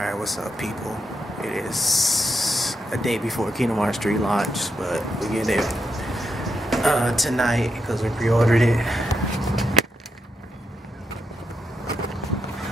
Alright, what's up, people? It is a day before Kingdom Hearts 3 launch, but we get it uh, tonight because we pre-ordered it.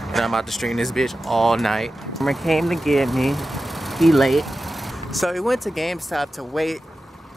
And I'm about to stream this bitch all night. Someone came to get me. He late. So we went to GameStop to wait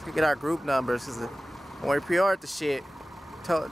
to get our group numbers. Cause when we pre-ordered the shit, told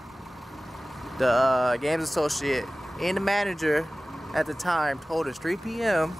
the uh, Games Associate and the manager at the time told us 3 p.m.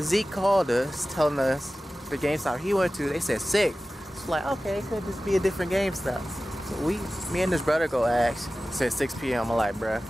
Zeke called us telling us the GameStop he went to, they said 6. It's like, okay, it could just be a different GameStop. So we, me and his brother go ask, said 6 p.m. I'm like, bruh.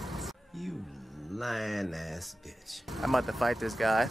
You lying ass bitch. I'm about to fight this guy.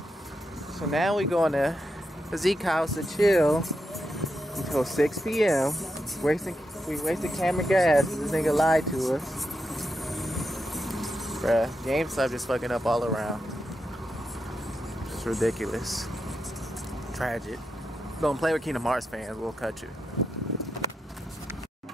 So now we going to Zeke house to chill until 6 p.m. Wasting, we wasted camera gas. This nigga lied to us. Bruh, GameStop just fucking up all around. It's ridiculous. Tragic. Don't play with Kingdom Hearts fans, we'll cut you.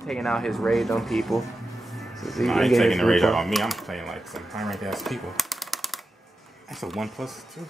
Taking out his raid on people. So Zeke No, I ain't taking the radar group on me. I'm playing like some high rank ass people. That's a one plus two.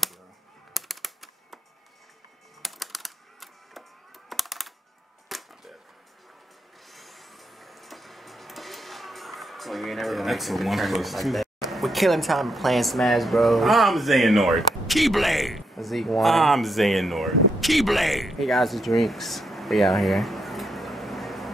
Well, you ain't never gonna That's a one tournament plus two. We're killing time playing Smash Bros. I'm Xehanort. Keyblade. Zeke won. I'm Xehanort. Keyblade. He got his drinks. We out here.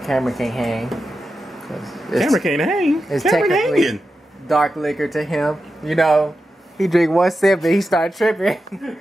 Camera can't hang. 'cause it's Camera can't hang. it's Camera technically- hanging. dark liquor to him. You know, he drink one sip and he start tripping.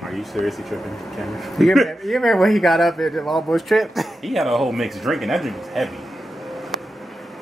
Are you seriously tripping, Cameron? you, remember, you remember when he got up at and almost tripped? he had a whole mixed drink, and that drink was heavy.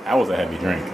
That was a heavy drink.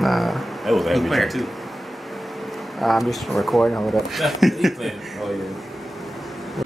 Nah. That was a heavy player drink. too. I'm just recording. Hold up. he played. Oh yeah.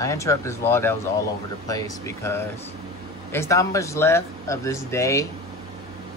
I interrupt this vlog that was all over the place because it's not much left of this day.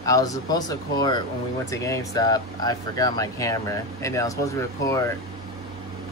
I was supposed to record when we went to GameStop. I forgot my camera. And then I was supposed to record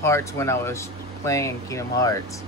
parts when I was playing Kingdom Hearts.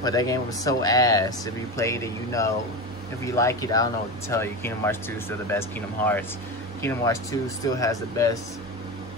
But that game was so ass. If you played it, you know. If you like it, I don't know what to tell you. Kingdom Hearts 2 is still the best Kingdom Hearts. Kingdom Hearts 2 still has the best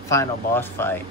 final boss fight.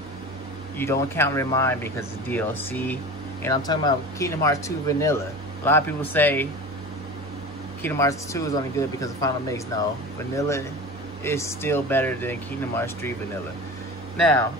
You don't count Re Mind because it's DLC. And I'm talking about Kingdom Hearts 2 Vanilla. A lot of people say Kingdom Hearts 2 is only good because of Final Mix. No, Vanilla is still better than Kingdom Hearts 3 Vanilla. Now,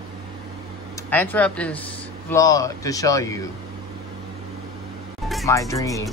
I interrupt this vlog to show you my dream,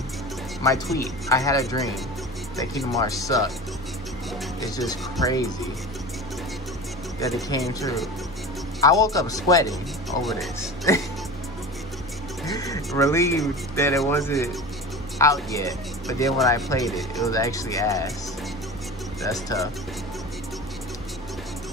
my tweet. I had a dream that Kingdom Hearts sucked. It's just crazy that it came true. I woke up sweating over this. Relieved that it wasn't out yet. But then when I played it, it was actually ass. That's tough.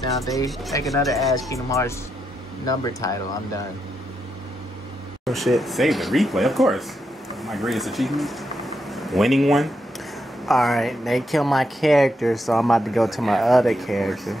Now they make another ass Kingdom Hearts number title. I'm done. Oh shit. Save the replay, of course. My greatest achievement. Winning one. Alright, they killed my character, so I'm about to go to my other character.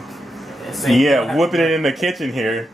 Yeah, whooping it in the kitchen here.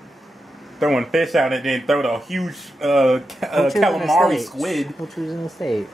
Throwing fish out and then throw the huge uh, uh, Who choosing the calamari stage? squid. Who choosing the stage?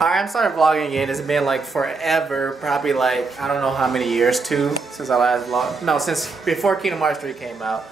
Alright, I'm starting vlogging again. It's been like forever, probably like, I don't know how many years, two, since I last vlogged. No, since before Kingdom Hearts 3 came out.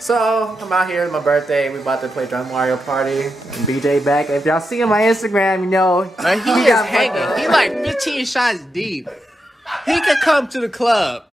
So, I'm out here, it's my birthday, we about to play Drunk Mario Party. And BJ back. If y'all see him on my Instagram, you know, he is hanging. He like 15 shots deep. He could come to the club.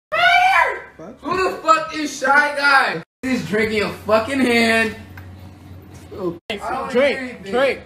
Who the fuck is shy guy? He's drinking a fucking hand. Drink, drink, drink,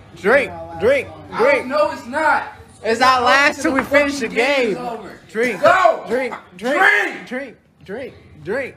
drink, drink. no, it's not. It's not last till we finish the game is game. over. Drink, Go. drink, drink, Drink. drink, drink, drink.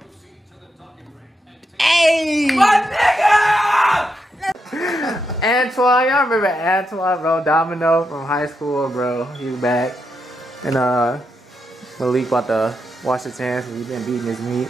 Hey! My nigga! Antoine, y'all remember Antoine, bro? Domino from high school, bro. He's back. And uh, Malik about to wash his hands because he's been beating his meat.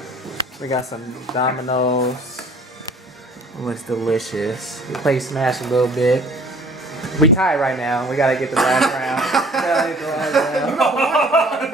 We got some Dominoes. Looks delicious. We play Smash a little bit. We tied right now. We gotta get the last round. We gotta get the last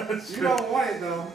round. You don't want it though.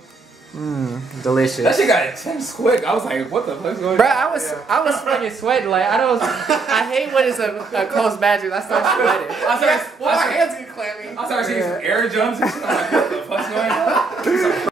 Mmm, delicious. That shit got intense quick. I was like, what the fuck's going Bro, on? I was I was fucking sweating. Like I don't. I hate when it's a, a close match. I start sweating. I started, Well, I my started, hands get clammy. I started seeing some air jumps and shit. I'm like, what the fuck's going on?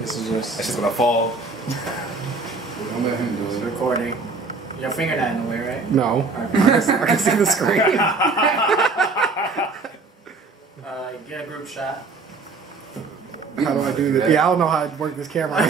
This is just That's just gonna fall. Don't let him do It's it. recording. Your finger not in the way, right? No. I can, I can see the screen. Uh, get a group shot. How do I do this? Yeah, I don't know how to work this camera.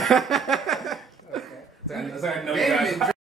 That's how I know you Damn guys.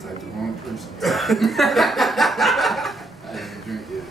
Type the wrong person. I didn't drink it.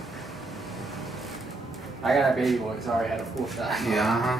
I got a baby boy, so I already had a full shot. Yeah,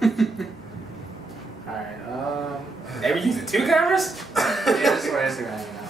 uh-huh. Alright, um. They were using two cameras? Yeah, this is for Instagram now.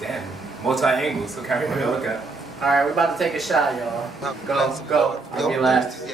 Damn. Multi angles. So can we look at? Alright, we're about to take a shot, y'all. Go, go. I'll be last.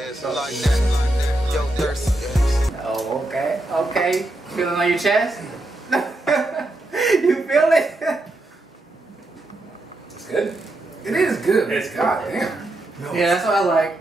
Oh, okay, okay. Feeling on your chest? you feel it? It's good. It is good. It's good. God damn. yeah, that's what I like.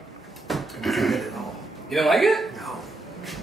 You don't like it? No.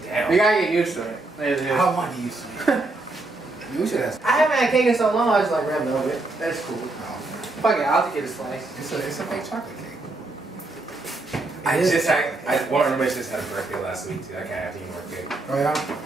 Damn. We gotta get used to it. It is. I want to use it. You should have. I haven't had cake in so long, I just like red velvet. That's cool. Oh. Fuck it, I'll just get a slice. It's a, it's a fake chocolate cake. I just had, I, one of my roommates just had a birthday last week too. I can't have any more cake. Oh, yeah?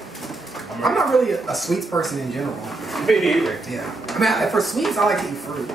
I'm not really a, a sweets person in general. Me neither. Yeah. I mean, I, for sweets, I like to eat fruit.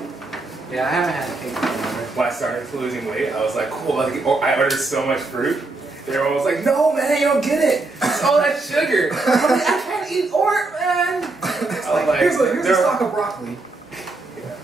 Yeah, I haven't had a cake in forever. When I started losing weight, I was like, cool. Like, oh, I ordered so much fruit. Everyone was like, no, man, you don't get it. It's all that sugar. I'm like, I can't eat ort, man. I was like, here's a, here's a they're- stalk of broccoli.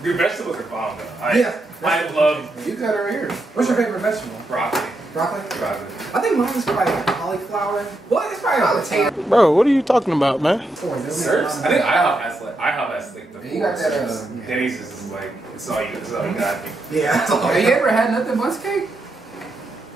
Your vegetables are bomb, though. I, Yeah. I love You got it right here. What's your favorite vegetable? broccoli. Broccoli? Broccoli. I think mine is probably like cauliflower. What? It's probably not potato. Bro, what are you talking about, man? Sirs? I think IHOP has like IHOP has like the You got that, uh, sirs. Denny's is like it's all you. It's all you got. Yeah, all. Have you ever had nothing buns cake?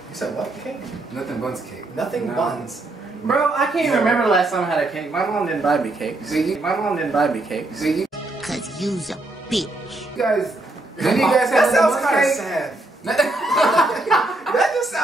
You said what? Cake? Nothing buns cake. Nothing No. buns. Bro, I can't even remember the last time I had a cake. My mom didn't buy me cake. See, My mom didn't buy me cake. see, you Cause you's a bitch. guys. None of you guys that sounds kind of sad.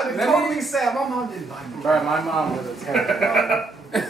cake? That just sounded Let me- totally sad. My mom didn't buy me. Bro, my mom was a terrible mom.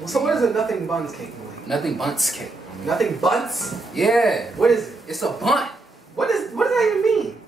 Well, so what is a nothing buns cake, Malik? Nothing buns cake. Nothing buns? Yeah, What is it? it's a bun. What is? What does that even mean?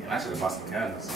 Yeah, I should have bought some candles.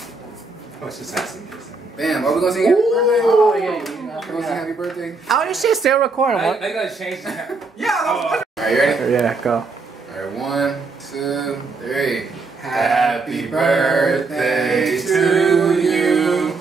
Oh, it's just have some gifts. Bam, are we gonna sing happy birthday? Oh, yeah, you We gonna sing happy birthday? Oh, this shit's still recording. I, I gotta change the. Yeah, that was Oh, Alright, you ready? Yeah, go. Alright, one, two, three. Happy birthday to you.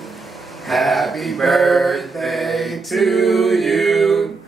Happy birthday to you.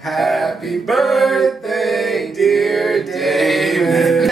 Happy birthday, dear David.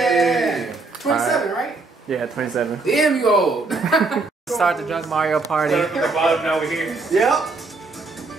27, right? Yeah, 27. Damn, you old. Start the Drunk Mario party. Started from the bottom, now we're here. Yep.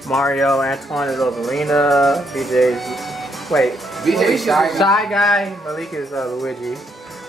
Mario, Antoine is Rosalina, BJ's. Wait, BJ Shy. Shy Guy, Malik is uh, Luigi.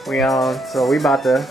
We on, so we about to.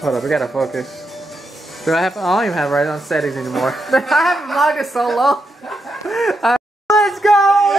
Hold up, we gotta focus. Do I have? I don't even have right on settings anymore. I haven't vlogged it so long. Uh, let's go!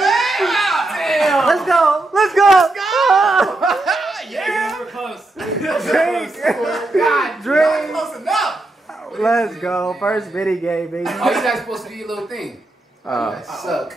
Let's go! Let's go! Yeah, we're close. Drink! God, Drink! close enough. Let's go! First video game, baby. Oh, you guys supposed to do your little thing. Oh. Uh, Suck.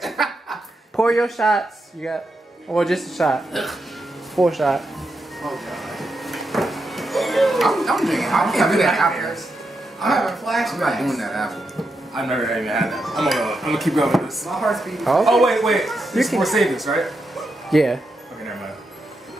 pour your shots. You got, or just a shot. Full shot. I'm, I'm drinking. I can't do that apple. I'm having I'm flashbacks. not doing that apple. I've never even had that. I'm gonna, I'm gonna keep going with this. My heart's beating. Oh wait, wait. This is for savings, right? Yeah. Okay, never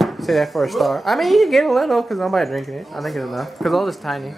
mind. Say that for a star. I mean, you can get a little because nobody drinking it. I think it's enough because all this tiny.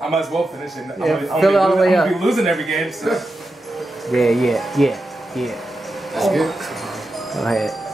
I might as well finish it. I'm Yeah, gonna, I'm fill gonna it all the way I'm gonna up. be losing every game, so. Yeah, yeah, yeah, yeah. That's good. Oh. Go ahead.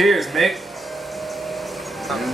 Cheers, Mick.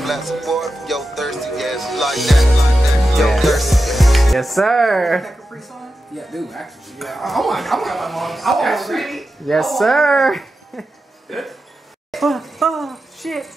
Bless boy, yo thirsty ass like that, like that, yo Yeah. thirsty. Yes, sir. That Capri Sun? Yeah, dude, actually. Yeah. I I want. I want my mom. I want Actually- ready. Yes, sir. oh, oh, shit.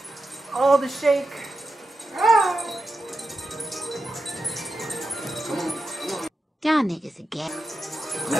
All the shake. Y'all niggas again.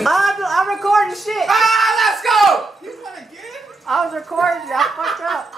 I'm, I'm recording shit. Ah, let's go! You want to get? I was recording. I fucked up.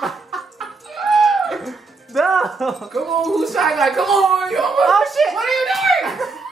no. Come on, who's shy guy? Come on, you almost. Oh, shit. What are you doing?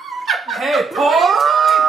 Hey, Paul!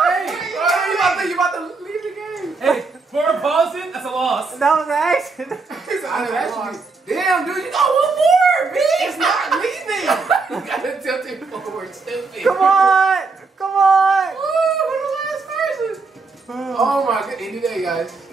Hey, you about to, you about to leave the game? Hey, for pausing, that's a loss. That was an accident. I know that. Damn, dude, you got one more, bitch. It's not leaving. you gotta tilting forward, stupid. Come on! Come on! Woo, we're the last person. Oh my god, any day, guys.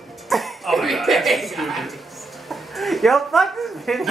Oh my god, that's stupid. Yo, fuck this video.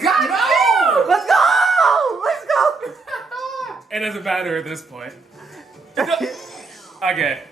God, no! Let's go! Let's go! It doesn't matter at this point. Okay.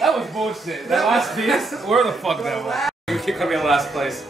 That was bullshit. That last piece, where the fuck that was? You keep coming in last place.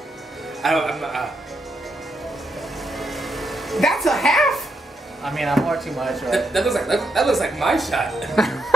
I don't, I'm not. Uh, That's a half? I mean, I'm more too much, right? that, that looks like that, that looks like my shot.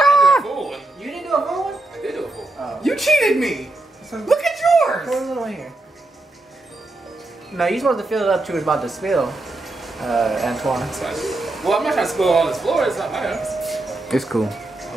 cheated me. Look at Pour a yours. little here. No, you're supposed to fill it up to it's about to spill, uh, Antoine. It's fine. Well, I'm not trying to spill on this floor. It's not my house. It's cool.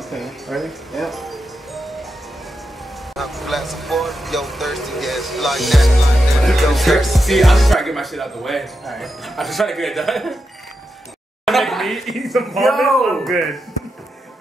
Okay, ready? Yep. Have a glass of yo, thirsty ass like that, like that, yo, thirsty. See, I'm just trying to get my shit out the way. Alright. I'm just trying to get it done. Make me eat some vomit. Yo. I'm good.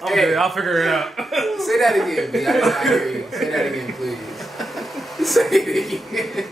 I'm Hey. good. I'll figure it out. Say that again, B. I didn't hear you. Say that again, please. Say it again.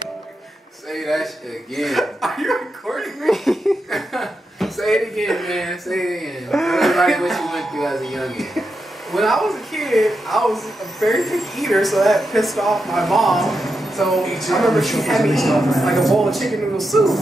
Say that shit again. Are you recording me? Say it again, man. Say it again. Tell everybody what you went through as a youngin. When I was a kid, I was a very picky eater, so that pissed off my mom. So I remember she had me eat like a bowl of chicken noodle soup,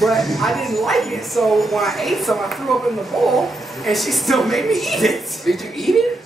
but I didn't like it. So when I ate some, I threw up in the bowl, and she still made me eat it. Did you eat it?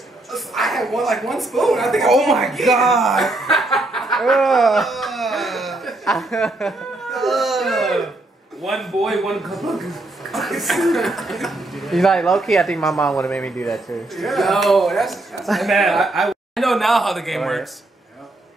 I had one like one spoon. I think. I Oh threw my up again. One boy, one cup of You like low key? I think my mom would have made me do that too. Yo, that's, that's Man, I, I, I know now how the game Go ahead. works.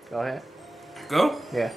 Go ahead. Go. Yeah.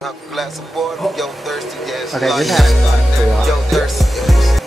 Have a glass of water, yo, thirsty ass Okay, like this that, has- like yo, thirsty ass.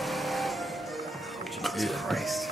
Jesus Christ.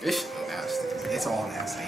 This shit nasty. It's all nasty.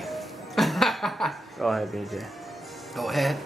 Go ahead, BJ. Go ahead.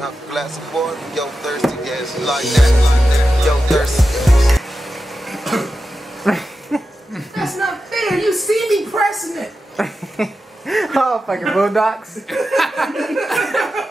Have a glass of water, yo, thirsty ass like that, like that, yo, thirsty. That's not fair. You see me pressing it. oh, fucking boondocks.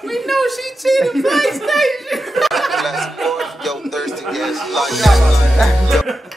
We know she cheated PlayStation. Glass of water, yo, thirsty ass like that, like that, yo.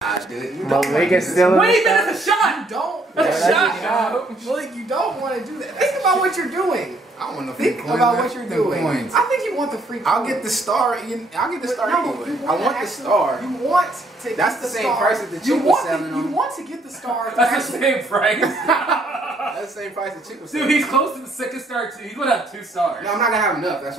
I did. Malik is still in Wait a the minute, that's a shot. Don't. That's a Yeah, shot. Malik, you don't want to do that. Think about what you're doing. I don't want no free Think coins. about man. what you're doing. coins. I think you want the free. I'll coin. get the star. you- I'll get the star No, anyway. you I want the star. You want to. That's get the same star. price that the you chick was want selling to, on. You want to get the star. That's the same price. That's the same price as chick was Dude, he's close to the second star too. He's gonna have two stars. No, I'm not gonna have enough. That's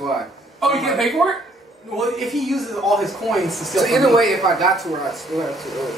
why. Oh, you can't pay for it? Well, if he uses all his coins to steal. So from either way, if I got to her, I still have to. Uh,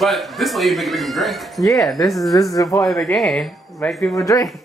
But this way you make, make him drink. Yeah, this is this is the point of the game. Make people drink.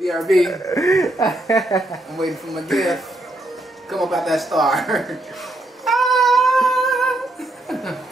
BRB. I'm waiting for my gift. Come up out that star.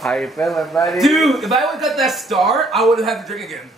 How you feeling, buddy? Dude, if I would have got that star, I would have had to drink again.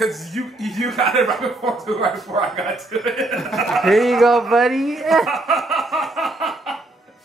Cause you you got it right before right before I got to it. Here you go, buddy.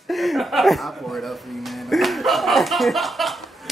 I'll pour it up for you, man.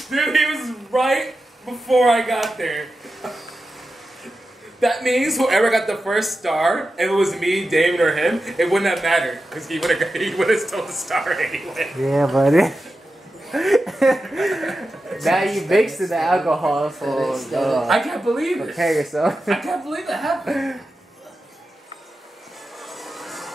Dude, he was right before I got there. That means whoever got the first star, if it was me, David, or him, it wouldn't have mattered because he would have he would have stole the star anyway. yeah, buddy. now you mixed in the alcohol, so uh, I can't believe it. prepare yourself. I can't believe that happened.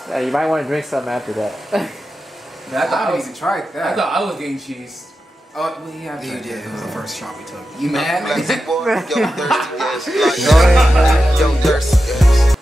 Yeah, you might want to drink something after that. Man, I I thought I haven't was, even tried I thought I was getting cheese. Oh, well, yeah, You did. It was the first shot we took. You mad? Glass of yo, thirsty ass yo, thirsty ass.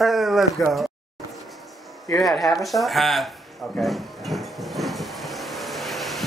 Uh, Let's go. You had half a shot? Half. Okay.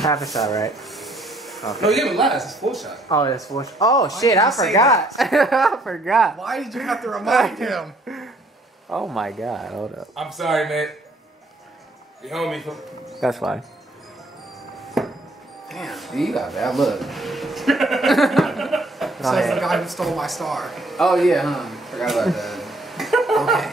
Half a shot, right? No, you gave it last. It's full shot. Oh, that's full. sh- Oh shit! I forgot. I forgot. Why did you have to remind him? Oh my god! Hold up. I'm sorry, man. You homie. That's fine. Damn, you got bad luck. Go Says the guy who stole my star. Oh yeah, huh? Forgot about that.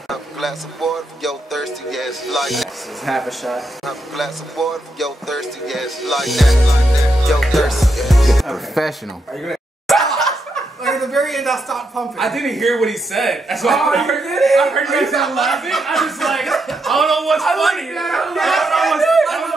Okay. Glass of water, yo, thirsty ass like that. A shot. Have a glass of water for your thirsty ass like that. Yo thirsty ass. Professional. Are you gonna like at the very end, I stopped pumping. I didn't hear what he said. That's why oh, I heard it. I heard you guys laughing. I just like, I don't know what's funny. I don't know,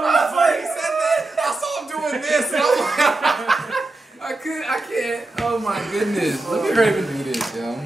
what's, funny. He said that. I saw him doing this, and I'm like, I could, I can't. Oh my goodness. Let me even do this, yo.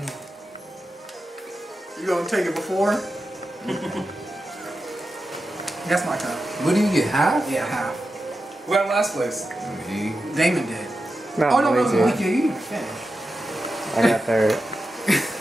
You gonna take it before? That's my cup. What do you get? Half? Yeah, half. Who got last place? Me. Damon did. No, oh no, me no, too. no, you didn't finish. I got third.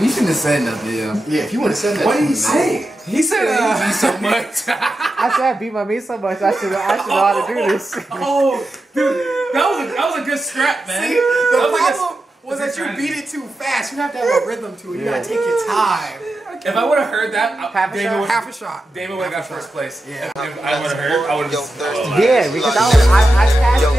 You shouldn't have said nothing, yo. Yeah, if you would have said that. What did he say? He said uh, he so much. I said I beat my meat so much. I should I should know how to do this. Oh, dude, that was a, that was a good scrap, man. See, That the was like a- problem was that you beat it too fast. You have to have a rhythm to it. You gotta take your time. If I would have heard that, I- Half a Damon shot? would Half a shot. Damon would have got first place. Yeah. If, if I would have heard, I would have. thirsty. Oh, Yeah, because I was I, I passed Yo, them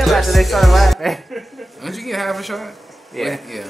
after thirsty. they started laughing. Don't you get half a shot? Yeah. Yeah.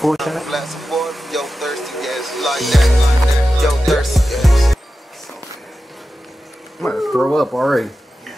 Four shot. Glass of yo, thirsty gas, like that. Yo, thirsty gas. I'm going to throw up already. Yeah.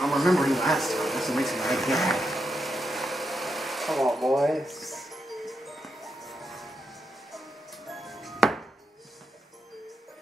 I'm remembering last time. That's what makes it right here. Come on, boys.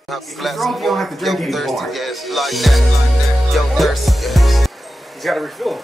Have a glass throw of up, you don't have to drink yo, anymore. thirsty gas, like that. Yo, thirsty gas. He's got to refill.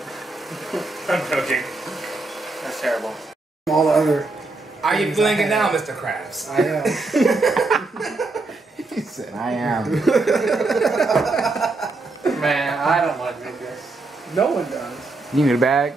I'm joking. That's terrible. All the other. Are you feeling it now, Mr. Krabs? I am. He said, I am. Man, I don't want to drink this. no one does. You need a bag?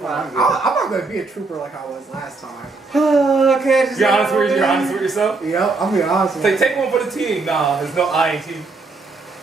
Well, I'm I'm, I'm not gonna be a trooper like I was last time. okay, just You're honest with you're honest with yourself. Yep, I'm being honest. with Take you. take one for the team. Nah, there's no I in team.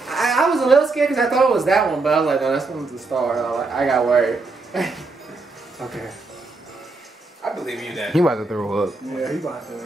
I, I was a little scared because I thought it was that one, but I was like, no, that's one's the star. I, like, I got worried. okay. I believe you then. He about to throw up. Yeah, he about to.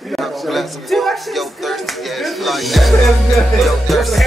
Have a glass of Dude, water, that shit yo, is good. thirsty gas, like that. Yo, thirsty?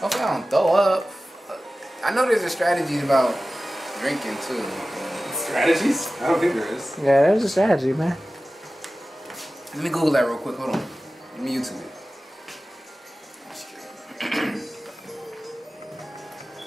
Hopefully I don't throw up. I know there's a strategy about drinking too. Strategies? I don't think there is. Yeah, there's a strategy, man. Let me Google that real quick. Hold on. Let me YouTube it.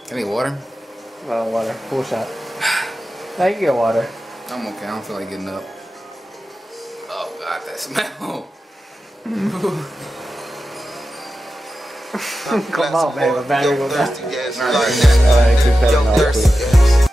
Can I get water? Well, water. Cool shot. I can get water. I'm okay. I don't feel like getting up. Oh God, that smell. Have a glass on, of man, water, the battery yo, goes down. thirsty gas, Alright. like that. Alright, keep that Yo, in thirsty please. gas.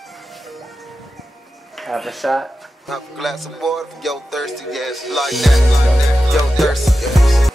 Have a shot. Have a glass of water, yo, thirsty gas, like that. Yo, thirsty gas.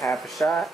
Half a shot.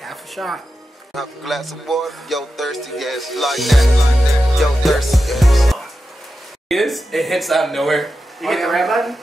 Half a shot. Have a glass of water, yo, thirsty gas, like that. Yo, thirsty gas. Is it hits out of nowhere. You hit the red button?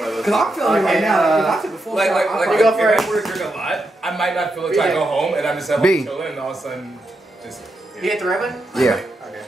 Cause I'm feeling it right now. Like, if uh, I took the Like, shot, like, I'm like, fine. if, go if first. I were to drink a lot, I might not feel it till I go home, and I'm just at B. chilling, and all of a sudden, just. You hit the red button? Yeah. Okay.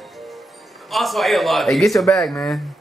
Also, I ate a lot of Hey, these. get your bag, man.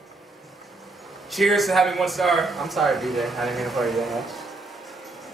Cheers to having one star. I'm sorry, BJ. I didn't mean to call you that much.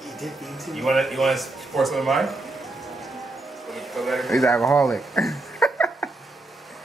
You did being too. You wanna, you wanna pour some of mine? Let me feel better. He's an alcoholic. All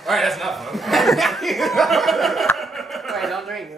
right, that's enough. Huh? Wait, don't drink.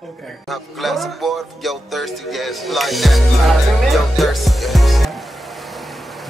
Okay. Have a glass of water, yo, thirsty gas, like that. Yo, thirsty gas.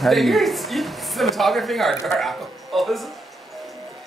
How do Hey, you? you're, you cinematography or, or alcoholism?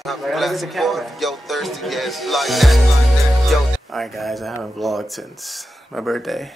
Have a Right glass of camera. water, yo, thirsty gas, like that. Yo, Alright, guys, I haven't vlogged since my birthday.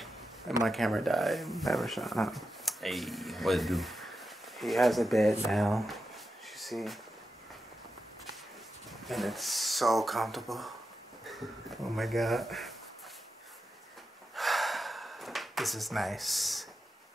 And my camera died. Never shot up. Hey, what it do? He has a bed now. You see. And it's so comfortable. Oh my god. This is nice.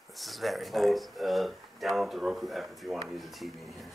This is very Oh, nice. uh, download the Roku app if you want to use the TV in here.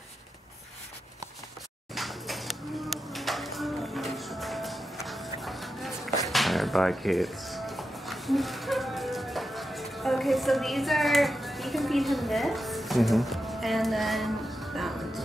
Alright, bye kids. Okay, so these are, you can feed him this, Mm-hmm. and then that one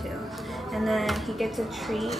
too. And then he gets a treat.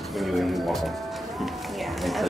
Yeah.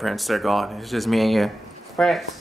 Alright, Prince, they're gone. It's just me and you. Prince.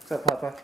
What's up, Papa?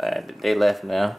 Alright, they left now.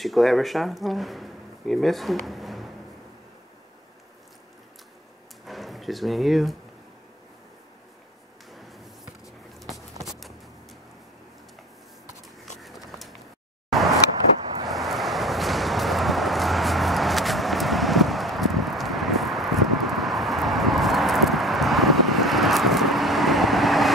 Prince, you glad Rashawn home? Mm-hmm. You miss him? Just me and you.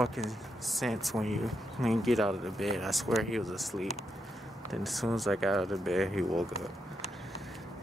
fucking sense when you when you get out of the bed. I swear he was asleep. Then as soon as I got out of the bed, he woke up.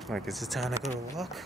Like, is it time to go to walk?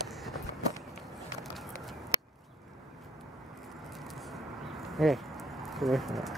Hey, get away from it.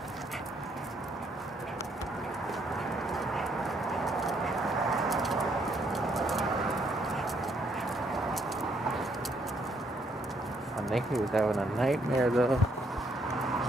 I think he was having a nightmare though.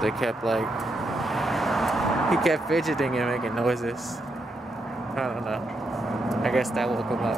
They kept like he kept fidgeting and making noises. I don't know. I guess that woke him up.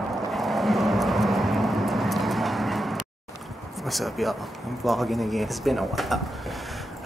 What's up, y'all? I'm vlogging again. It's been a while.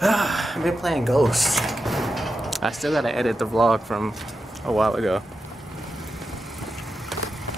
I've been playing Ghost. I still gotta edit the vlog from a while ago.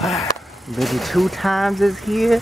Maybe two times is here.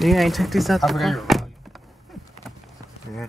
You ain't took these out the car? Yeah.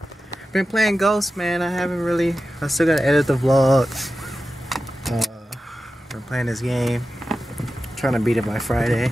Been playing Ghost, man. I haven't really. I still gotta edit the vlog. Uh, been playing this game. Trying to beat it by Friday.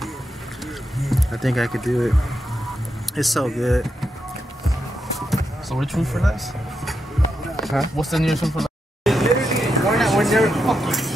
I think I could do it. It's so good. So which one for less? Huh? What's the nearest one for less? We're not, we're never fucking.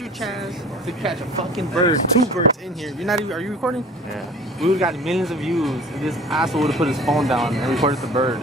What? You had your chance to catch a fucking bird, two birds in here. You're not even. Are you recording? Yeah. We would've got millions of views. And this asshole would've put his phone down and recorded the bird.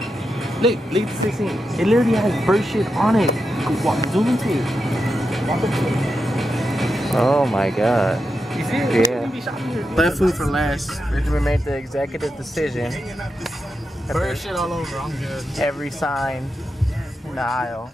Look, look at the 16. It literally has bird shit on it. You can walk, zoom into it. Walk up to it. Oh my god. You see it? Yeah. You be shopping here. Left food for last. We made the executive decision. Bird shit all over. I'm good. Every sign in the aisle.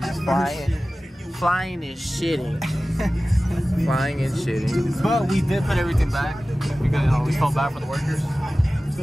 Just flying. Flying and shitting. flying and shitting. But we did put everything back because you know, we felt bad for the workers.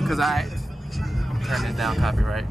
Cause I turn this down copyright.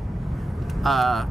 Uh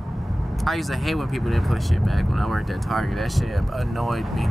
I used to hate when people didn't put shit back when I worked at Target. That shit annoyed me.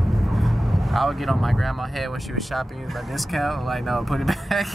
I would get on my grandma's head when she was shopping my discount. I'm like, no, put it back.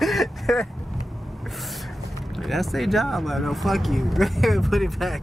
That's their job, but no, fuck you. put it back.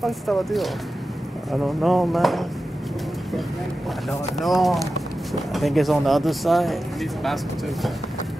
What's the deal? I don't know, man. I don't know. I think it's on the other side. Needs some basketball too.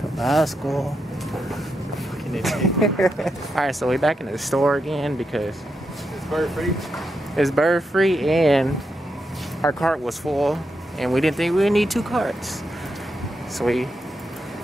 Tabasco. Fucking idiot. Alright, so we're back in the store again because It's bird free. it's bird free and our cart was full and we didn't think we would need two carts. So we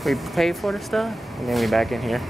we paid for the stuff and then we back in here.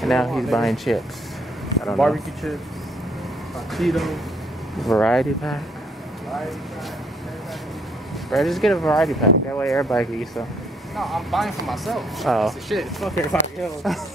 And now he's buying chips. I don't Barbecue chips, Cheetos. know. Variety pack. Bro, just get a variety pack. That way everybody can eat some. No, I'm buying for myself. Oh. It's shit. Fuck everybody else.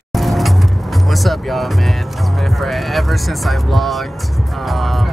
What's up, y'all, man? It's been forever since I vlogged. Um,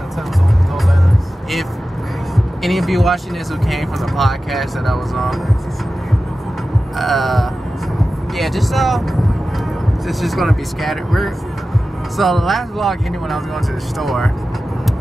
if any of you watching this who came from the podcast that I was on, uh, yeah, just so it's just gonna be scattered. We're so the last vlog ended when I was going to the store.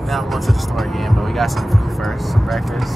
Now I'm going to the store again, but we got some food first, some breakfast.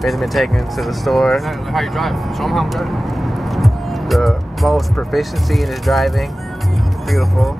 Been been taken to the store. How you drive? Show them how I'm driving. The most proficiency in his driving. Beautiful.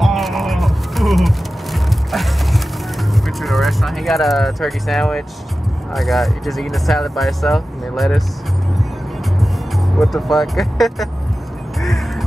Oh, we went to the restaurant. He got a turkey sandwich. I got he just eating a salad by itself and then lettuce. What the fuck?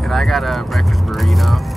And I got a breakfast burrito.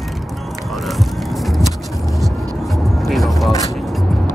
Please don't fall asleep.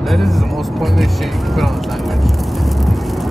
Lettuce is the most pointless shit you can put on a sandwich.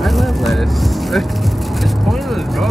I love lettuce. It's pointless, bro. I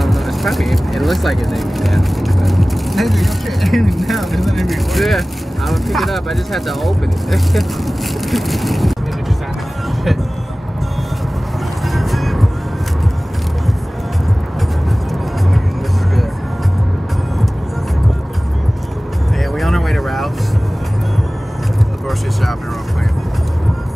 don't know. It's probably. It looks like it's aiming down. Nigga, your shit aiming down. It's not aiming but- Yeah. I'm gonna pick it up. I just had to open it.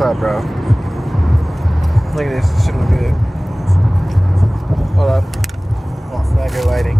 what's up, bro. Look at this. This shit look good. Hold up. Oh, not good lighting.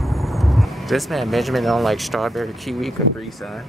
This man Benjamin don't like strawberry kiwi Capri Sun.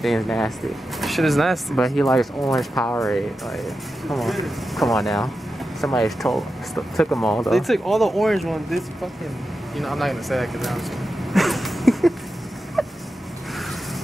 Thing's nasty. Shit is nasty. But he likes orange Powerade. Like, come on, come on now. Somebody's told, st- took them all though. They took all the orange ones. This fucking. You know, I'm not gonna say that because now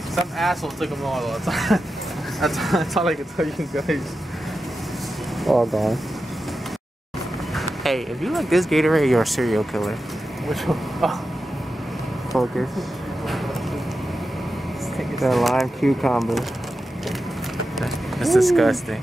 Some asshole took them all. That's, that's, that's all I can tell you guys. All gone. Hey, if you like this Gatorade, you're a serial killer. Which one? Oh, Focus. let's take it. The lime cucumber. It's disgusting.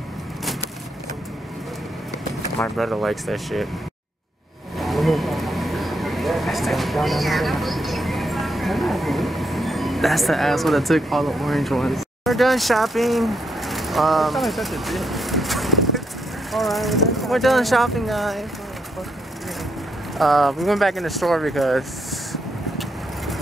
My brother likes that shit. That's the asshole that took all the orange ones. We're done shopping. Um, Alright, we're done shopping, guys. Uh, we went back in the store because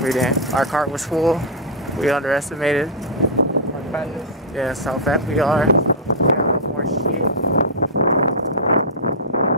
we didn't. Our cart was full. We underestimated. Yes, how fat we are. We got more shit.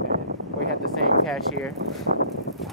And we had the same cashier.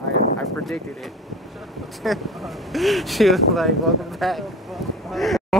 I, I predicted it. she was like, welcome back.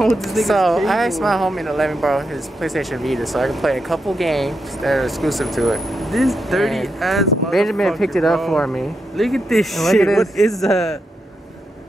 So I asked my homie to let me borrow his PlayStation Vita so I can play a couple games that are exclusive to it. This dirty And ass Benjamin picked it up motherfucker, for bro. me. Look at this And shit. at this. is that?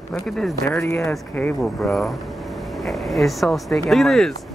Look at this dirty ass cable, bro. It's so sticky. Look at my- this.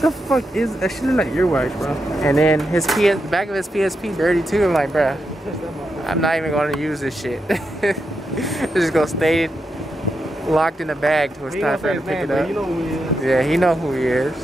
The fuck is that? Shit look like earwax, bro. And then his PS, back of his PSP dirty too. I'm like, bruh, I'm not even gonna use this shit. it's just gonna stay locked in the bag till it's time for him to pick it up. You know who he is. Yeah, he know who he is.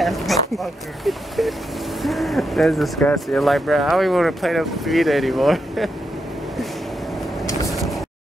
That's disgusting. Like, bro, I don't even want to play the Vita anymore.